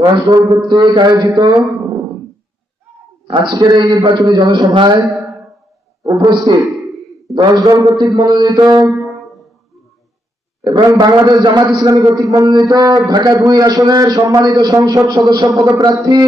দশ দল কর্তৃক আয়োজিত। আজকের এই নির্বাচনী জনসভায় উপস্থিত দশ দল কর্তৃক মনোনীত এবং বাংলাদেশ জামাত ইসলামী কর্তৃক মনোনীত ঢাকা দুই আসনের সম্মানিত সংসদ সদস্য পদপ্রার্থী,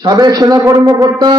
সাবেক সেনা কর্মকর্তা,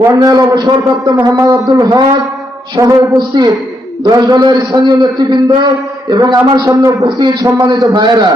কর্নেল অবসরপ্রাপ্ত মোহাম্মদ আব্দুল হক সহ উপস্থিত দশ দলের স্থানীয় নেতৃবৃন্দ এবং আমার সামনে উপস্থিত সম্মানিত ভাইয়েরা।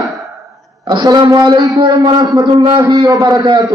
আসসালামু আলাইকুম রহমতুল্লাহি বারাকাত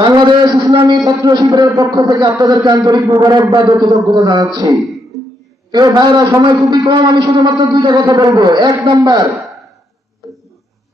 বাংলাদেশ ইসলামী ছাত্র শিবিরের পক্ষ থেকে আপনাদেরকে আন্তরিক মুবারকবাদ ও কৃতজ্ঞতা জানাচ্ছি। এ ভাইয়েরা সময় খুবই কম আমি শুধুমাত্র দুইটা কথা বলব। এক নাম্বার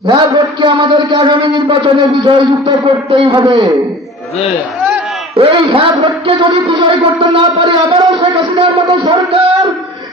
হ্যাঁ ভোটকে আমাদেরকে আগামী নির্বাচনে বিজয়যুক্ত করতেই হবে। এই হ্যাঁ ভোটকে যদি বিজয় করতে না পারি আবারও শেখ হাসিনার মতো সরকার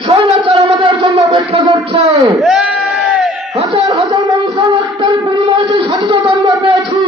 স্বৈরাচার আমাদের জন্য অপেক্ষা করছে। হাজার হাজার মানুষের রক্তের বিনিময়ে যে স্বাধীনতা আমরা পেয়েছি।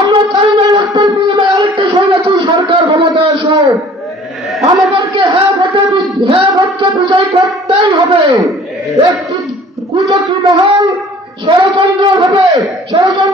আমরা চাই না রক্তের বিনিময়ে আরেকটা স্বৈরাচার সরকার ক্ষমতা আসুক। আমাদেরকে হ্যাঁ ভোটে হ্যাঁ ভোটকে বিজয় করতেই হবে। একটি কুচক্রী মহল ষড়যন্ত্র হবে ষড়যন্ত্রমূলক ভাবে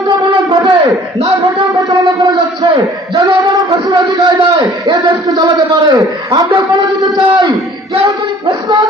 না ভোটেও প্রচারণা করে যাচ্ছে। যেন আবারও ফাঁসিবাদী কায়দায় এ দেশকে চালাতে পারে। আমরা বলে দিতে চাই কেউ যদি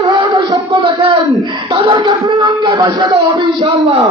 হয়ে ওঠে সত্য দেখেন তাদেরকে পূর্ণাঙ্গে বসে দেওয়া হবে ইনশাআল্লাহ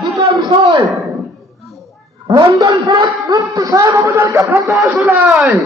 দ্বিতীয় বিষয় লন্ডন ফেরত মুক্তি সাহেব আমাদেরকে ফতোয়া শোনায়।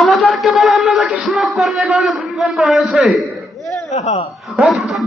আমাদেরকে বলে আমরা নাকি সুযোগ করে ভূমিকম্প হয়েছে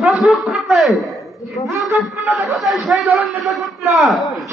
ফেসবুক করবে সেই দলের নেতা কর্মীরা আর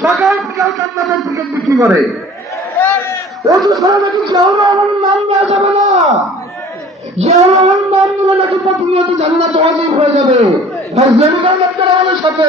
আমাদের সাথে।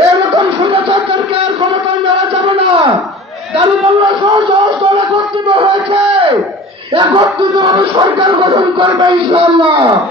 এরকম স্বৈরাচারদেরকে আর ক্ষমতায় নেওয়া যাবে না। সহ সহজ একত্রিত হয়েছে। একত্রিত ভাবে সরকার গঠন করবে ইনশাআল্লাহ।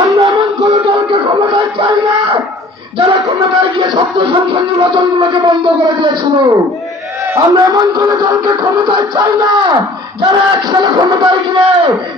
আমরা এমন কোন দলকে ক্ষমতায় চাই না যারা গিয়ে সত্য সংসদ নির্বাচন গুলোকে বন্ধ করে দিয়েছিল। আমরা এমন কোন দলকে ক্ষমতায় চাই না, যারা একসাথে ক্ষমতায় গিয়ে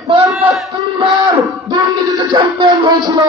বারবার তিনবার দুর্নীতিতে চ্যাম্পিয়ন হয়েছিল।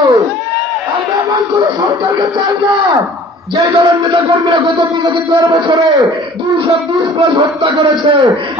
আমরা এমন কোন সরকারকে চাই না, যে দলের নেতা কর্মীরা গত বিগত দেড় বছরে দুশো বিশ প্লাস হত্যা করেছে।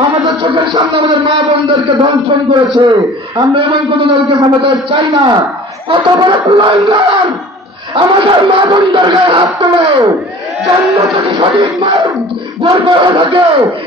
আমাদের চোখের সামনে আমাদের মা বোনদেরকে ধ্বংসন করেছে। আমরা এমন কোন দলকে ক্ষমতায় চাই না। কত বড় কুলাঙ্গার আমাদের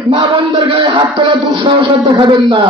মা বোনদের গায়ে হাত তোলে দুঃসাহস দেখাবেন না।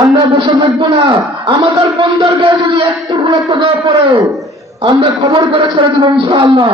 আমরা বসে থাকব না। আমাদের বন্ধের গায়ে যদি একটু গুরুত্ব পড়ে, আমরা খবর করে ছেড়ে দেবো ইনশাআল্লাহ।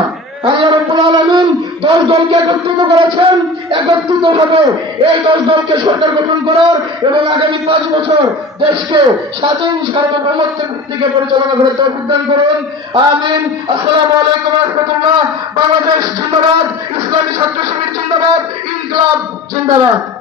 দশ দলকে একত্রিত করেছেন। একত্রিত ভাবে এই দশ দলকে সরকার গঠন করার এবং আগামী পাঁচ বছর দেশকে স্বাধীন, সার্বভৌমত্বের দিকে পরিচালনা করে তৌফিক করুন। আমিন। আসসালামু আলাইকুম রহমতুল্লাহ। বাংলাদেশ জিন্দাবাদ। ইসলামী ছাত্র শিবির জিন্দাবাদ। ইনকলাব জিন্দাবাদ।